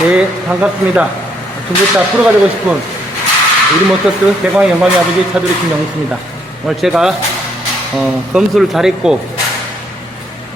네, 반갑습니다. 중고차 풀어가지고 싶은 우리 모터스 대광의 영광의 아버지 차돌이 김영수입니다. 오늘 제가 어, 검수를 잘했고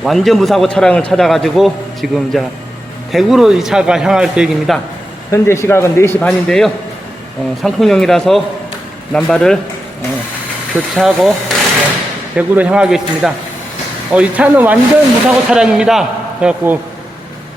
완전 무사고 차량을 찾아가지고 지금 이제 대구로 이 차가 향할 계획입니다. 현재 시각은 4시 반인데요. 어, 상품용이라서 남발을 어, 교체하고 어, 대구로 향하겠습니다. 어, 이 차는 완전 무사고 차량입니다. 그래갖고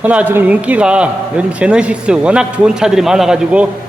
허나 지금 인기가 요즘 제너시스 워낙 좋은 차들이 많아가지고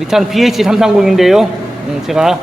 이 차는 BH330인데요. 음, 제가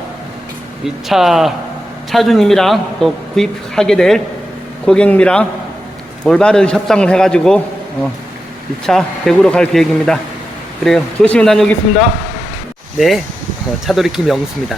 이 차 차주님이랑 또 구입하게 될 고객님이랑 올바른 협상을 해가지고 어, 이차 대구로 갈 계획입니다. 그래요. 조심히 다녀오겠습니다. 네, 어, 차돌이 김영수입니다.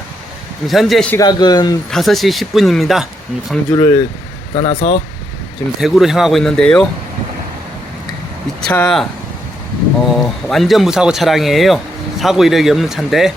지금 현재 시각은 5시 10분입니다. 광주를 떠나서 지금 대구로 향하고 있는데요. 이 차 어, 완전 무사고 차량이에요. 사고 이력이 없는 차인데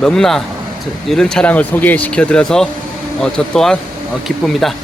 너무나 저- 이런 차량을 소개시켜 드려서 어, 저 또한 어, 기쁩니다.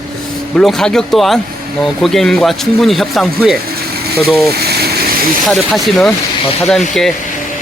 물론 가격 또한 어, 고객님과 충분히 협상 후에 저도 이 차를 파시는 어, 사장님께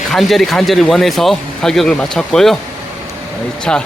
간절히 간절히 원해서 가격을 맞췄고요. 어, 이차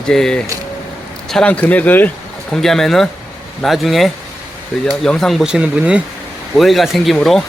이제 차량 금액을 공개하면은 나중에 그 여- 영상 보시는 분이 오해가 생기므로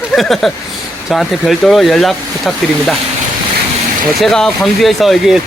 저한테 별도로 연락 부탁드립니다. 어, 제가 광주에서 이게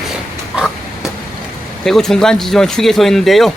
대구 중간지점 휴게소 있는데요.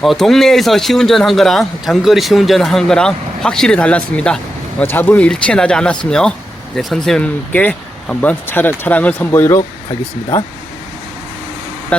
어, 동네에서 시운전 한 거랑 장거리 시운전 한 거랑 확실히 달랐습니다. 어, 잡음이 일체 나지 않았으며 이제 선생님께 한번 차량, 차량을 선보이러 가겠습니다.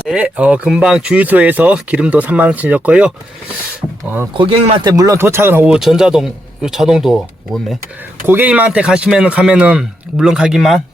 네, 어, 금방 주유소에서 기름도 3만원치 줬고요. 어, 고객님한테 물론 도착은 하고 전자동, 요 자동도 오네. 고객님한테 가시면은, 가면은, 물론 가기만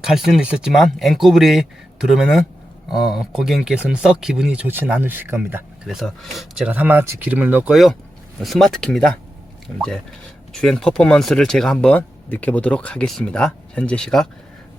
갈 수는 있었지만, 앵꼬불이 들어오면은, 어, 고객님께서는 썩 기분이 좋진 않으실 겁니다. 그래서 제가 3만원치 기름을 넣었고요. 스마트키입니다. 이제 주행 퍼포먼스를 제가 한번 느껴보도록 하겠습니다. 현재 시각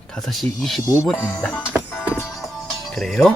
5시 25분입니다. 그래요.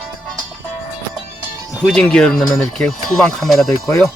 후진기를 넣으면 이렇게 후방 카메라도 있고요.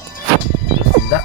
그렇습니다.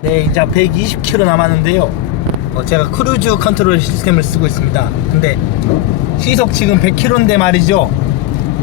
네, 이제 120km 남았는데요. 어, 제가 크루즈 컨트롤 시스템을 쓰고 있습니다. 근데 시속 지금 100km인데 말이죠.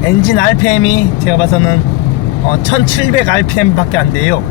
엔진 RPM이 제가 봐서는 어, 1700 RPM 밖에 안 돼요.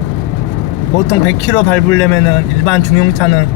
보통 100km 밟으려면은 일반 중형차는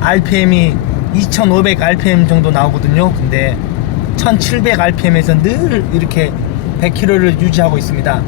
RPM이 2500 RPM 정도 나오거든요. 근데 1700 RPM에서 늘 이렇게 100km를 유지하고 있습니다.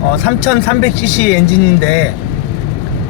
어, 3300cc 엔진인데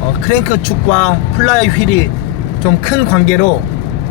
어, 크랭크 축과 플라이 휠이 좀 큰 관계로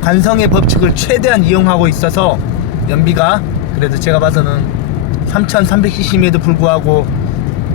관성의 법칙을 최대한 이용하고 있어서 연비가 그래도 제가 봐서는 3300cc임에도 불구하고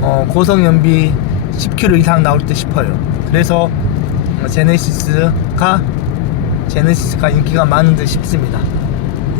어, 고속 연비 10km 이상 나올 때 싶어요. 그래서 어, 제네시스가 제네시스가 인기가 많은 듯 싶습니다.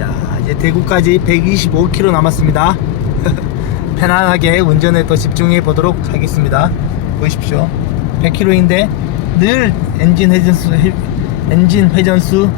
야 이제 대구까지 125km 남았습니다. 편안하게 운전에 또 집중해 보도록 하겠습니다. 보십시오. 100km인데 늘 엔진 회전수 해- 엔진 회전수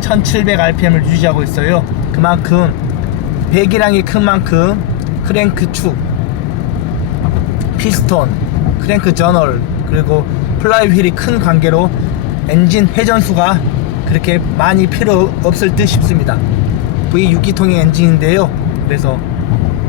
1700rpm을 유지하고 있어요. 그만큼 배기량이 큰 만큼 크랭크 축, 피스톤, 크랭크 저널 그리고 플라이 휠이 큰 관계로 엔진 회전수가 그렇게 많이 필요 없을 듯 싶습니다. V6기통의 엔진인데요. 그래서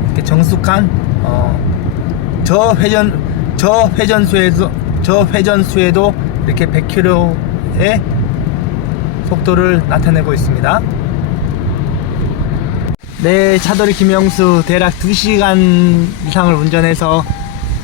이렇게 정숙한 어, 저 회전 저 회전수에도 저 회전수에도 이렇게 100km의 속도를 나타내고 있습니다. 네, 차돌이 김영수 대략 2시간 이상을 운전해서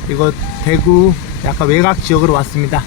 이곳 대구 약간 외곽 지역으로 왔습니다.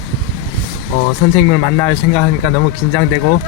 어, 선생님을 만날 생각하니까 너무 긴장되고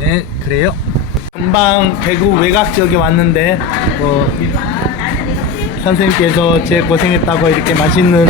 예, 그래요. 금방 대구 외곽 지역에 왔는데 어, 선생님께서 제 고생했다고 이렇게 맛있는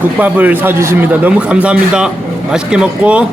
국밥을 사주십니다. 너무 감사합니다. 맛있게 먹고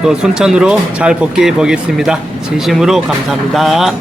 또 순천으로 잘 복귀해 보겠습니다. 진심으로 감사합니다.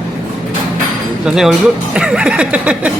선생님 얼굴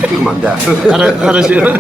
찍으면 안 돼. 알아, 알으시요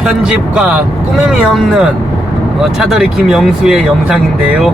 편집과 꾸밈이 없는 어, 차돌이 김영수의 영상인데요.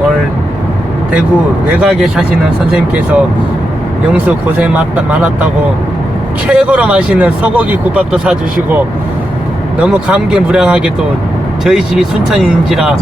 오늘 대구 외곽에 사시는 선생님께서 영수 고생 많았다고 최고로 맛있는 소고기 국밥도 사주시고 너무 감개무량하게 또 저희 집이 순천인지라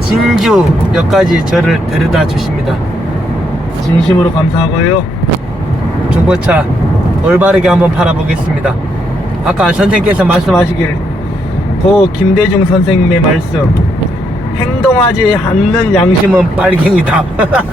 진주역까지 저를 데려다 주십니다. 진심으로 감사하고요. 중고차 올바르게 한번 팔아보겠습니다. 아까 선생님께서 말씀하시길 고 김대중 선생님의 말씀 행동하지 않는 양심은 빨갱이다.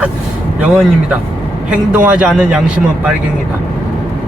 명언입니다. 행동하지 않는 양심은 빨갱이다.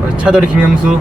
어, 차돌이 김영수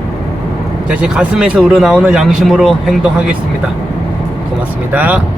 자, 제 가슴에서 우러나오는 양심으로 행동하겠습니다. 고맙습니다.